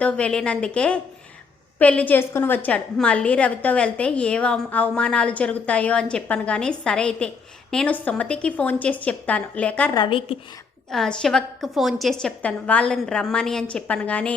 తో వెళ్ళినందుకే పెళ్ళి చేసుకుని వచ్చాడు. మళ్ళీ రవితో వెళ్తే ఏ అవ- అవమానాలు జరుగుతాయో అని చెప్పాను కానీ సరే అయితే నేను సుమతికి ఫోన్ చేసి చెప్తాను. లేక రవికి శివకి ఫోన్ చేసి చెప్తాను. వాళ్ళని రమ్మని అని చెప్పాను కానీ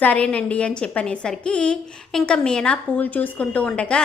సరేనండి అని చెప్పనేసరికి ఇంకా మీనా పూలు చూసుకుంటూ ఉండగా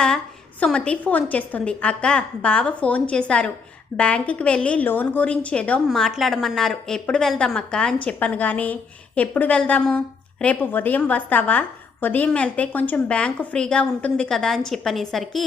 సుమతి ఫోన్ చేస్తుంది. అక్క బావ ఫోన్ చేశారు. బ్యాంకుకి వెళ్ళి లోన్ గురించి ఏదో మాట్లాడమన్నారు. ఎప్పుడు వెళ్దాం అక్క అని చెప్పాను కానీ ఎప్పుడు వెళ్దాము? రేపు ఉదయం వస్తావా? ఉదయం వెళ్తే కొంచెం బ్యాంకు ఫ్రీగా ఉంటుంది కదా అని చెప్పనేసరికి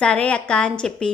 సరే అక్క అని చెప్పి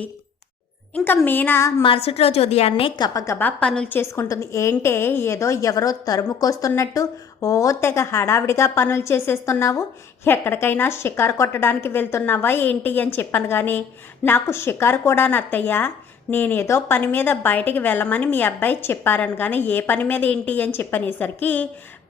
ఇంకా మీనా మరుసటి రోజు ఉదయాన్నే గబగబా పనులు చేసుకుంటుంది. ఏంటే? ఏదో ఎవరో తరుముకొస్తున్నట్టు ఓ తెగ హడావిడిగా పనులు చేసేస్తున్నావు. ఎక్కడికైనా షికారు కొట్టడానికి వెళ్తున్నావా ఏంటి అని చెప్పాను కానీ నాకు షికారు కూడా నత్తయ్యా. నేనేదో పని మీద బయటికి వెళ్ళమని మీ అబ్బాయి చెప్పారని కానీ ఏ పని మీద ఏంటి అని చెప్పనేసరికి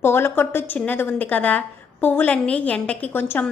పూల కొట్టు చిన్నది ఉంది కదా పువ్వులన్నీ ఎండకి కొంచెం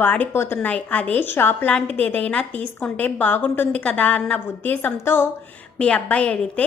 వాడిపోతున్నాయి. అదే షాప్ లాంటిది ఏదైనా తీసుకుంటే బాగుంటుంది కదా అన్న ఉద్దేశంతో మీ అబ్బాయి అడిగితే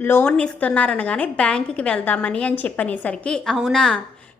లోన్ ఇస్తున్నారనగానే బ్యాంకుకి వెళ్దామని అని చెప్పనేసరికి అవునా?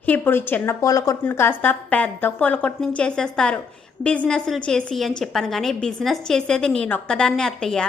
ఇప్పుడు చిన్న పూల కొట్టును కాస్త పెద్ద పూల కొట్టును చేసేస్తారు. బిజినెస్లు చేసి అని చెప్పాను కానీ బిజినెస్ చేసేది నేను ఒక్కదాన్నే అత్తయ్య.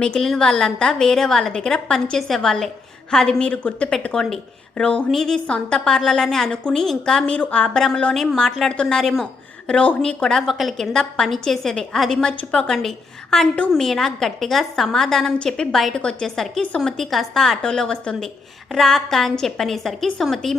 మిగిలిన వాళ్ళంతా వేరే వాళ్ళ దగ్గర పనిచేసే వాళ్ళే అది మీరు గుర్తుపెట్టుకోండి. రోహిణిది సొంత పార్లలని అనుకుని ఇంకా మీరు ఆ భ్రమలోనే మాట్లాడుతున్నారేమో. రోహిణి కూడా ఒకరి కింద పని చేసేదే అది మర్చిపోకండి అంటూ మీనా గట్టిగా సమాధానం చెప్పి బయటకు వచ్చేసరికి సుమతి కాస్త ఆటోలో వస్తుంది. రాక్క అని చెప్పనేసరికి సుమతి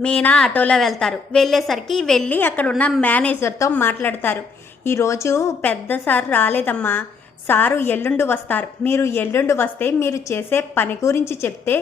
మీనా ఆటోలో వెళ్తారు. వెళ్ళేసరికి వెళ్ళి అక్కడ ఉన్న మేనేజర్తో మాట్లాడతారు. ఈరోజు పెద్ద సార్ రాలేదమ్మా. సారు ఎల్లుండి వస్తారు. మీరు ఎల్లుండి వస్తే మీరు చేసే పని గురించి చెప్తే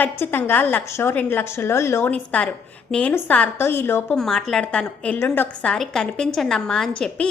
ఖచ్చితంగా లక్షో రెండు లక్షల్లో లోన్ ఇస్తారు. నేను సార్తో ఈ లోపు మాట్లాడతాను. ఎల్లుండి ఒకసారి కనిపించండి అమ్మా అని చెప్పి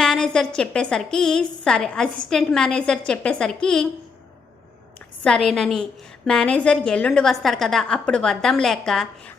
మేనేజర్ చెప్పేసరికి సరే అసిస్టెంట్ మేనేజర్ చెప్పేసరికి సరేనని. మేనేజర్ ఎల్లుండి వస్తారు కదా అప్పుడు వద్దాం లేక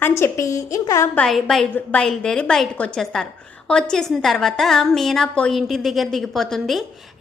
అని చెప్పి ఇంకా బయ బయ బయలుదేరి బయటకు వచ్చేస్తారు వచ్చేసిన తర్వాత మీనా పోయి ఇంటి దగ్గర దిగిపోతుంది.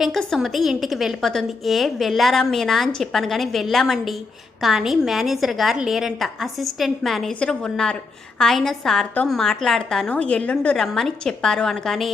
ఇంకా సుమతి ఇంటికి వెళ్ళిపోతుంది. ఏ వెళ్ళారా మీనా అని చెప్పాను కానీ వెళ్ళామండి. కానీ మేనేజర్ గారు లేరంట. అసిస్టెంట్ మేనేజర్ ఉన్నారు. ఆయన సార్తో మాట్లాడతాను. ఎల్లుండు రమ్మని చెప్పారు అనగానే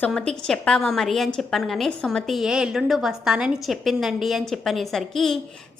సుమతికి చెప్పావా మరి అని చెప్పాను కానీ సుమతి ఏ ఎల్లుండు వస్తానని చెప్పిందండి అని చెప్పనేసరికి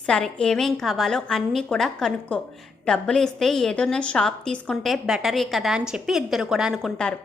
సరే ఏమేం కావాలో అన్నీ కూడా కనుక్కో. డబ్బులు ఇస్తే ఏదైనా షాప్ తీసుకుంటే బెటరే కదా అని చెప్పి ఇద్దరు కూడా అనుకుంటారు.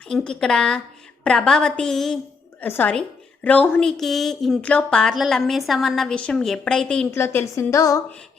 ఇంకిక్కడ ప్రభావతి సారీ రోహిణికి ఇంట్లో పార్లలు అమ్మేశామన్న విషయం ఎప్పుడైతే ఇంట్లో తెలిసిందో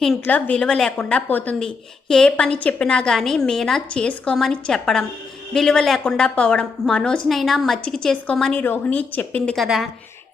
ఇంట్లో విలువ లేకుండా పోతుంది. ఏ పని చెప్పినా కానీ మీనా చేసుకోమని చెప్పడం విలువ లేకుండా పోవడం మనోజ్నైనా మచ్చికి చేసుకోమని రోహిణి చెప్పింది కదా.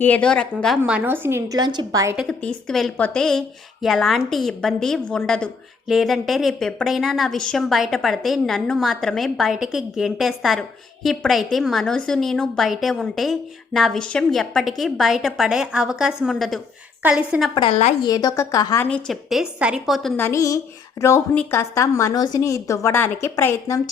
ఏదో రకంగా మనోజ్ని ఇంట్లోంచి బయటకు తీసుకువెళ్ళిపోతే ఎలాంటి ఇబ్బంది ఉండదు. లేదంటే రేపు ఎప్పుడైనా నా విషయం బయటపడితే నన్ను మాత్రమే బయటకి గెంటేస్తారు. ఇప్పుడైతే మనోజు నేను బయటే ఉంటే నా విషయం ఎప్పటికీ బయటపడే అవకాశం ఉండదు. కలిసినప్పుడల్లా ఏదో ఒక కహానీ చెప్తే సరిపోతుందని రోహిణి కాస్త మనోజ్ని దువ్వడానికి ప్రయత్నం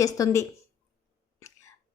చేస్తుంది.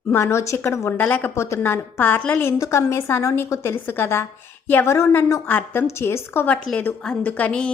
మనోజ్ ఇక్కడ ఉండలేకపోతున్నాను. పార్లర్ ఎందుకు అమ్మేశానో నీకు తెలుసు కదా. ఎవరూ నన్ను అర్థం చేసుకోవట్లేదు. అందుకని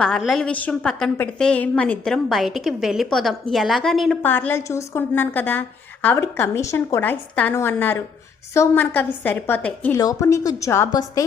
పార్లర్ విషయం పక్కన పెడితే మన ఇద్దరం బయటికి వెళ్ళిపోదాం. ఎలాగా నేను పార్లర్ చూసుకుంటున్నాను కదా. ఆవిడ కమిషన్ కూడా ఇస్తాను అన్నారు. సో మనకు అవి సరిపోతాయి. ఈ లోపు నీకు జాబ్ వస్తే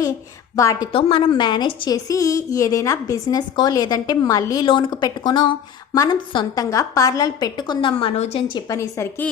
వాటితో మనం మేనేజ్ చేసి ఏదైనా బిజినెస్కో లేదంటే మళ్ళీ లోన్కు పెట్టుకునో మనం సొంతంగా పార్లర్ పెట్టుకుందాం మనోజ్ అని చెప్పనేసరికి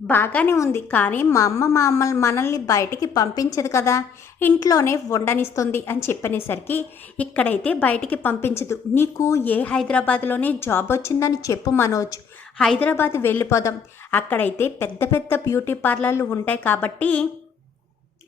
బాగానే ఉంది కానీ మా అమ్మ మా అమ్మ మనల్ని బయటికి పంపించదు కదా. ఇంట్లోనే ఉండనిస్తుంది అని చెప్పనేసరికి ఇక్కడైతే బయటికి పంపించదు. నీకు ఏ హైదరాబాద్లోనే జాబ్ వచ్చిందని చెప్పు మనోజ్. హైదరాబాద్ వెళ్ళిపోదాం. అక్కడైతే పెద్ద పెద్ద బ్యూటీ పార్లర్లు ఉంటాయి కాబట్టి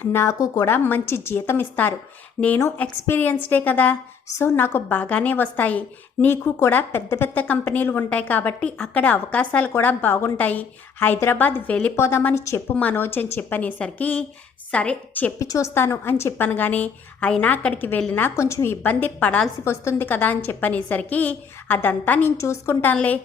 నాకు కూడా మంచి జీతం ఇస్తారు. నేను ఎక్స్పీరియన్స్డే కదా. సో నాకు బాగానే వస్తాయి. నీకు కూడా పెద్ద పెద్ద కంపెనీలు ఉంటాయి కాబట్టి అక్కడ అవకాశాలు కూడా బాగుంటాయి. హైదరాబాద్ వెళ్ళిపోదామని చెప్పు మనోజ్ అని చెప్పనేసరికి సరే చెప్పి చూస్తాను అని చెప్పాను కానీ అయినా అక్కడికి వెళ్ళినా కొంచెం ఇబ్బంది పడాల్సి వస్తుంది కదా అని చెప్పనేసరికి అదంతా నేను చూసుకుంటానులే.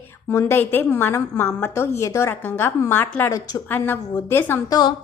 ముందైతే మనం మా అమ్మతో ఏదో రకంగా మాట్లాడొచ్చు అన్న ఉద్దేశంతో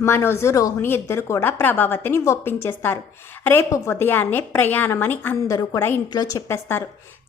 మనోజు రోహిణి ఇద్దరు కూడా ప్రభావతిని ఒప్పించేస్తారు. రేపు ఉదయాన్నే ప్రయాణమని అందరూ కూడా ఇంట్లో చెప్పేస్తారు.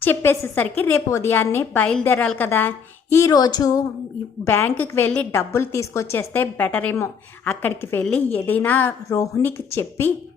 చెప్పేసేసరికి రేపు ఉదయాన్నే బయలుదేరాలి కదా. ఈరోజు బ్యాంకుకి వెళ్ళి డబ్బులు తీసుకొచ్చేస్తే బెటర్ ఏమో. అక్కడికి వెళ్ళి ఏదైనా రోహిణికి చెప్పి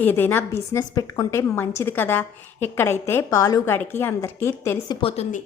ఏదైనా బిజినెస్ పెట్టుకుంటే మంచిది కదా. ఇక్కడైతే బాలుగాడికి అందరికీ తెలిసిపోతుంది.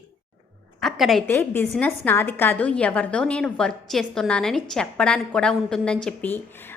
అక్కడైతే బిజినెస్ నాది కాదు ఎవరిదో నేను వర్క్ చేస్తున్నానని చెప్పడానికి కూడా ఉంటుందని చెప్పి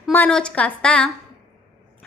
మనోజ్ కాస్త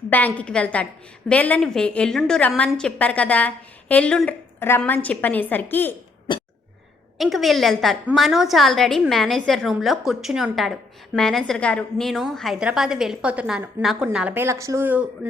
బ్యాంకుకి వెళ్తాడు. వెళ్ళని వే ఎల్లుండు రమ్మని చెప్పారు కదా ఎల్లుండి రమ్మని చెప్పనేసరికి ఇంక వీళ్ళు వెళ్తారు మనోజ్ ఆల్రెడీ మేనేజర్ రూమ్లో కూర్చుని ఉంటాడు. మేనేజర్ గారు నేను హైదరాబాద్ వెళ్ళిపోతున్నాను. నాకు నలభై లక్షలు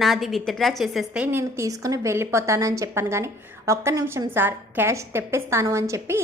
నాది విత్డ్రా చేసేస్తే నేను తీసుకుని వెళ్ళిపోతానని చెప్పాను కానీ ఒక్క నిమిషం సార్ క్యాష్ తెప్పిస్తాను అని చెప్పి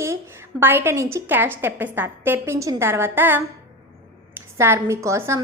బయట నుంచి క్యాష్ తెప్పిస్తారు. తెప్పించిన తర్వాత సార్ మీకోసం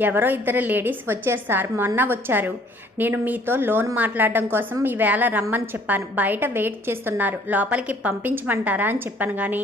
ఎవరో ఇద్దరు లేడీస్ వచ్చారు సార్ మొన్న వచ్చారు. నేను మీతో లోన్ మాట్లాడడం కోసం ఈవేళ రమ్మని చెప్పాను. బయట వెయిట్ చేస్తున్నారు. లోపలికి పంపించమంటారా అని చెప్పాను కానీ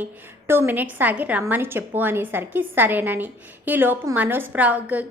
టూ మినిట్స్ ఆగి రమ్మని చెప్పు అనేసరికి సరేనని. ఈ లోపు మనోజ్ ప్రా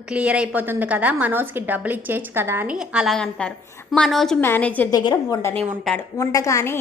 క్లియర్ అయిపోతుంది కదా మనోజ్కి డబ్బులు ఇచ్చేయచ్చు కదా అని అలాగంటారు. మనోజ్ మేనేజర్ దగ్గర ఉండనే ఉంటాడు. ఉండగానే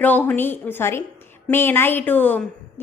రోహిణి సారీ మీనా ఇటు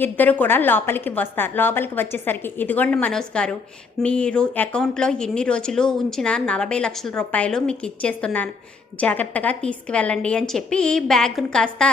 ఇద్దరు కూడా లోపలికి వస్తారు. లోపలికి వచ్చేసరికి ఇదిగోండి మనోజ్ గారు మీరు అకౌంట్లో ఎన్ని రోజులు ఉంచిన నలభై లక్షల రూపాయలు మీకు ఇచ్చేస్తున్నాను. జాగ్రత్తగా తీసుకువెళ్ళండి అని చెప్పి బ్యాగ్ను కాస్త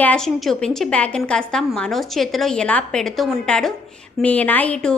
క్యాష్ని చూపించి బ్యాగ్ను కాస్త మనోజ్ చేతిలో ఎలా పెడుతూ ఉంటాడు. మీనా ఇటు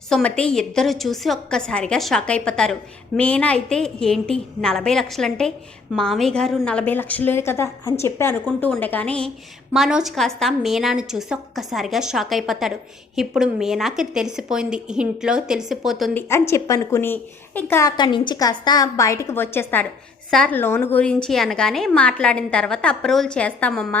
సుమతి ఇద్దరు చూసి ఒక్కసారిగా షాక్ అయిపోతారు. మీనా అయితే ఏంటి నలభై లక్షలంటే? మామయ్య గారు నలభై లక్షలే కదా? అని చెప్పి అనుకుంటూ ఉండగానే మనోజ్ కాస్త మీనాను చూసి ఒక్కసారిగా షాక్ అయిపోతాడు. ఇప్పుడు మీనాకి తెలిసిపోయింది ఇంట్లో తెలిసిపోతుంది అని చెప్పనుకుని ఇంకా అక్కడి నుంచి కాస్త బయటికి వచ్చేస్తాడు. సార్ లోన్ గురించి అనగానే మాట్లాడిన తర్వాత అప్రూవల్ చేస్తామమ్మా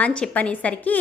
అని చెప్పనేసరికి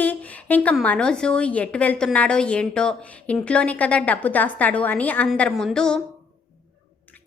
ఇంకా మనోజు ఎటు వెళ్తున్నాడో ఏంటో ఇంట్లోనే కదా డబ్బు దాస్తాడు అని అందరి ముందు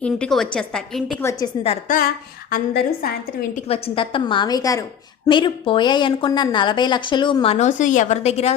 ఇంటికి వచ్చేస్తారు. ఇంటికి వచ్చేసిన తర్వాత అందరూ సాయంత్రం ఇంటికి వచ్చిన తర్వాత మామయ్య గారు మీరు పోయాయి అనుకున్న నలభై లక్షలు మనోజ్ ఎవరి దగ్గర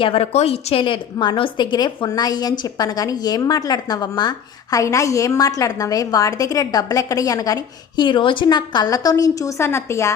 ఎవరికో ఇచ్చేయలేదు. మనోజ్ దగ్గరే ఉన్నాయి అని చెప్పాను కానీ ఏం మాట్లాడుతున్నావమ్మా? అయినా ఏం మాట్లాడుతున్నావే? వాడి దగ్గర డబ్బులు ఎక్కడ కానీ ఈరోజు నా కళ్ళతో నేను చూశాను అత్తయ్య.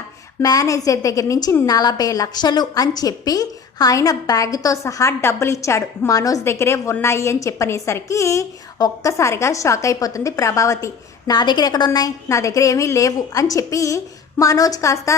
మేనేజర్ దగ్గర నుంచి నలభై లక్షలు అని చెప్పి ఆయన బ్యాగ్తో సహా డబ్బులు ఇచ్చాడు. మనోజ్ దగ్గరే ఉన్నాయి అని చెప్పనేసరికి ఒక్కసారిగా షాక్ అయిపోతుంది ప్రభావతి. నా దగ్గర ఎక్కడ ఉన్నాయి నా దగ్గర ఏమీ లేవు అని చెప్పి మనోజ్ కాస్త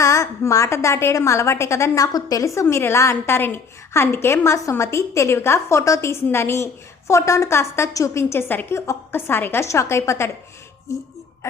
మాట దాటేయడం అలవాటే కదా నాకు తెలుసు మీరు ఎలా అంటారని. అందుకే మా సుమతి తెలివిగా ఫోటో తీసిందని ఫోటోను కాస్త చూపించేసరికి ఒక్కసారిగా షాక్ అయిపోతాడు.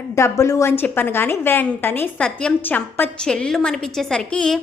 డబ్బులు అని చెప్పాను కానీ వెంటనే సత్యం చెంప చెల్లు అనిపించేసరికి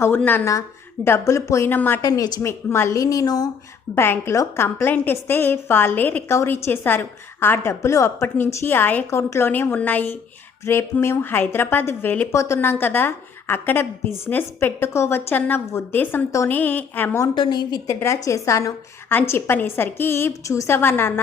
అవును నాన్న డబ్బులు పోయిన మాట నిజమే. మళ్ళీ నేను బ్యాంకులో కంప్లైంట్ ఇస్తే వాళ్ళే రికవరీ చేశారు. ఆ డబ్బులు అప్పటి నుంచి ఆ అకౌంట్లోనే ఉన్నాయి. రేపు మేము హైదరాబాద్ వెళ్ళిపోతున్నాం కదా. అక్కడ బిజినెస్ పెట్టుకోవచ్చన్న ఉద్దేశంతోనే అమౌంట్ని విత్డ్రా చేశాను అని చెప్పనేసరికి చూసావా నాన్న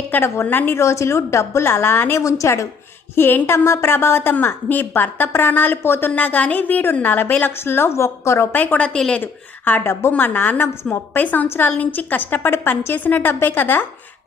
ఇక్కడ ఉన్నన్ని రోజులు డబ్బులు అలానే ఉంచాడు. ఏంటమ్మా ప్రభావతమ్మ నీ భర్త ప్రాణాలు పోతున్నా కానీ వీడు నలభై లక్షల్లో ఒక్క రూపాయి కూడా తెలియదు ఆ డబ్బు మా నాన్న ముప్పై సంవత్సరాల నుంచి కష్టపడి పనిచేసిన డబ్బే కదా.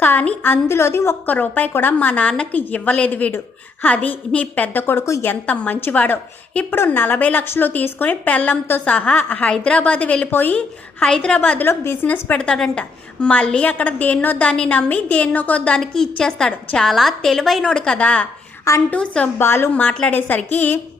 కానీ అందులోది ఒక్క రూపాయి కూడా మా నాన్నకి ఇవ్వలేదు వీడు. అది నీ పెద్ద కొడుకు ఎంత మంచివాడో. ఇప్పుడు నలభై లక్షలు తీసుకొని పెళ్ళంతో సహా హైదరాబాద్ వెళ్ళిపోయి హైదరాబాద్లో బిజినెస్ పెడతాడంట. మళ్ళీ అక్కడ దేన్నో దాన్ని నమ్మి దేన్నోకో దానికి ఇచ్చేస్తాడు. చాలా తెలివైనోడు కదా. అంటూ బాలు మాట్లాడేసరికి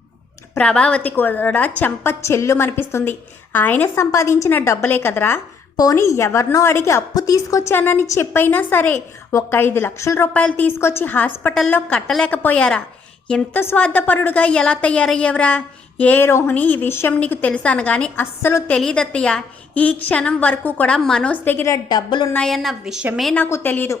ప్రభావతి కూడా చెంప చెల్లుమనిపిస్తుంది. ఆయన సంపాదించిన డబ్బులే కదరా. పోనీ ఎవరినో అడిగి అప్పు తీసుకొచ్చానని చెప్పైనా సరే ఒక ఐదు లక్షల రూపాయలు తీసుకొచ్చి హాస్పిటల్లో కట్టలేకపోయారా? ఎంత స్వార్థపరుడుగా ఎలా తయారయ్యేవరా? ఏ రోహిణి ఈ విషయం నీకు తెలుసాను కానీ అస్సలు తెలియదత్తయ్య. ఈ క్షణం వరకు కూడా మనోజ్ దగ్గర డబ్బులున్నాయన్న విషయమే నాకు తెలియదు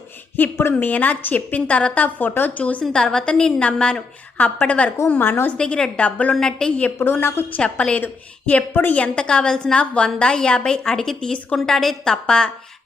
ఇప్పుడు మీనా చెప్పిన తర్వాత ఆ ఫోటో చూసిన తర్వాత నేను నమ్మాను. అప్పటి వరకు మనోజ్ దగ్గర డబ్బులున్నట్టే ఎప్పుడూ నాకు చెప్పలేదు. ఎప్పుడు ఎంత కావాల్సిన వంద యాభై అడిగి తీసుకుంటాడే తప్ప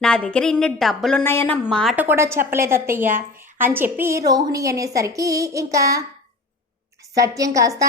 నా దగ్గర ఇన్ని డబ్బులున్నాయన్న మాట కూడా చెప్పలేదు అత్తయ్య అని చెప్పి రోహిణి అనేసరికి ఇంకా సత్యం కాస్త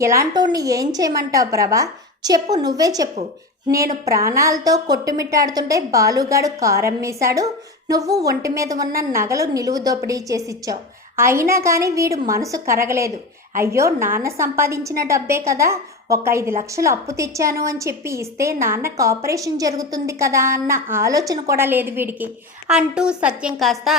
ఎలాంటోడిని ఏం చేయమంటావు ప్రభా? చెప్పు నువ్వే చెప్పు. నేను ప్రాణాలతో కొట్టుమిట్టాడుతుంటే బాలుగాడు కారమ్మేశాడు నువ్వు ఒంటి మీద ఉన్న నగలు నిలువు దోపిడీ చేసిచ్చావు. అయినా కానీ వీడు మనసు కరగలేదు. అయ్యో నాన్న సంపాదించిన డబ్బే కదా. ఒక ఐదు లక్షలు అప్పు తెచ్చాను అని చెప్పి ఇస్తే నాన్నకు ఆపరేషన్ జరుగుతుంది కదా అన్న ఆలోచన కూడా లేదు వీడికి. అంటూ సత్యం కాస్త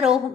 రోహం